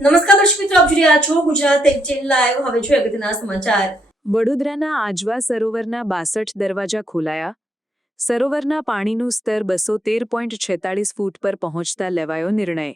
નમસ્કાર દર્શક મિત્રો આપ જોઈ રહ્યા છો ગુજરાત એક્સચેન્જ લાઈવ હવે છે અગત્યના સમાચાર. વડોદરાના આજવા સરોવરના બાસઠ દરવાજા ખોલાયા. સરોવરના પાણીનું સ્તર બસો તેર પોઈન્ટ છેતાળીસ ફૂટ પર પહોંચતા લેવાયો નિર્ણય.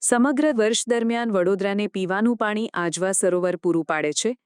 સમગ્ર વર્ષ દરમિયાન વડોદરાને પીવાનું પાણી આજવા સરોવર પૂરું પાડે છે.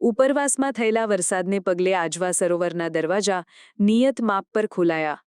ઉપરવાસમાં થયેલા વરસાદને પગલે આજવા સરોવરના દરવાજા નિયત માપ પર ખોલાયા.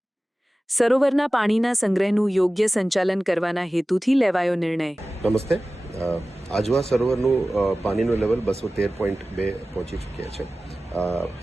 સરોવરના પાણીના સંગ્રહનું યોગ્ય સંચાલન કરવાના હેતુથી લેવાયો નિર્ણય. નમસ્તે. uh, આજવા સરોવરનું પાણીનું લેવલ બસો તેર પોઈન્ટ બે પહોંચી ચૂક્યા છે.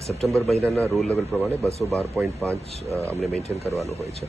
સપ્ટેમ્બર મહિનાના રૂલ લેવલ પ્રમાણે બસો બાર પોઈન્ટ પાંચ અમને મેન્ટેન કરવાનું હોય છે.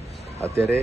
અત્યારે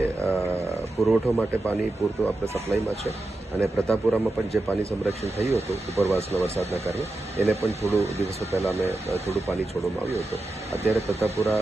પુરવઠો માટે પાણી પૂરતું આપણે સપ્લાયમાં છે અને પ્રતાપપુરામાં પણ જે પાણી સંરક્ષણ થયું હતું, ઉપરવાસના વરસાદના કારણે, એને પણ થોડું દિવસો પહેલાં અમે થોડું પાણી છોડવામાં આવ્યું હતું. અત્યારે પ્રતાપપુરા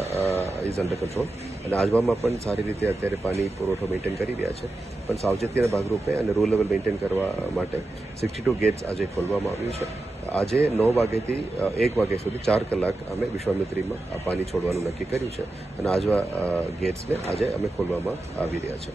ઇઝ અંડર કંટ્રોલ અને આજવામાં પણ સારી રીતે અત્યારે પાણી પુરવઠો મેન્ટેન કરી રહ્યા છે. પણ સાવચેતીના ભાગરૂપે અને રૂલ લેવલ મેન્ટેન કરવા માટે સિક્સટી ટુ ગેટ્સ આજે ખોલવામાં આવ્યું છે. આજે નવ વાગ્યાથી એક વાગ્યા સુધી ચાર કલાક અમે વિશ્વામિત્રીમાં પાણી છોડવાનું નક્કી કર્યું છે અને આજવા ગેટ્સને આજે અમે ખોલવામાં આવી રહ્યા છે